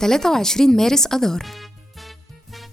23 مارس أذار.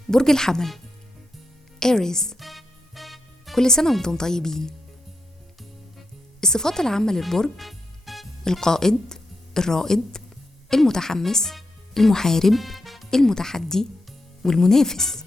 برج الحمل. إيريز كل سنة وأنتم طيبين. الصفات العامة للبرج القائد الرائد المتحمس المحارب المتحدي والمنافس.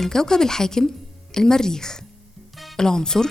الكوكب الحاكم المريخ. العنصر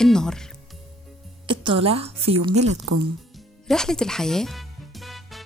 النار. الطالع في يوم ميلادكم. رحلة الحياة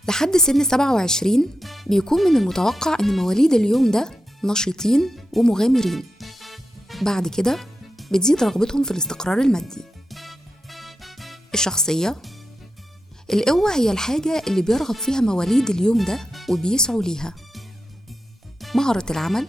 لحد سن 27 بيكون من المتوقع إن مواليد اليوم ده نشيطين ومغامرين. بعد كده بتزيد رغبتهم في الاستقرار المادي. الشخصية القوة هي الحاجة اللي بيرغب فيها مواليد اليوم ده وبيسعوا ليها. مهارة العمل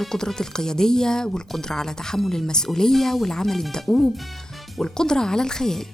القدرات القيادية والقدرة على تحمل المسؤولية والعمل الدؤوب والقدرة على الخيال.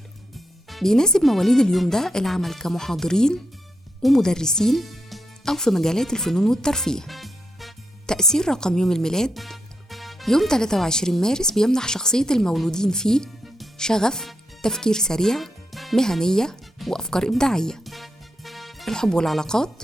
بيناسب مواليد اليوم ده العمل كمحاضرين ومدرسين أو في مجالات الفنون والترفيه. تأثير رقم يوم الميلاد يوم 23 مارس بيمنح شخصية المولودين فيه شغف تفكير سريع مهنية وأفكار إبداعية. الحب والعلاقات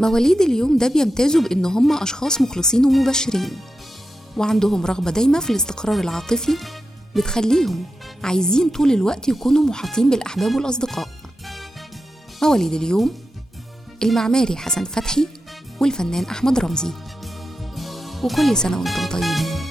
مواليد اليوم ده بيمتازوا بإن هم أشخاص مخلصين ومبشرين وعندهم رغبة دايمة في الاستقرار العاطفي بتخليهم عايزين طول الوقت يكونوا محاطين بالأحباب والأصدقاء. مواليد اليوم المعماري حسن فتحي والفنان أحمد رمزي. وكل سنة وأنتم طيبين.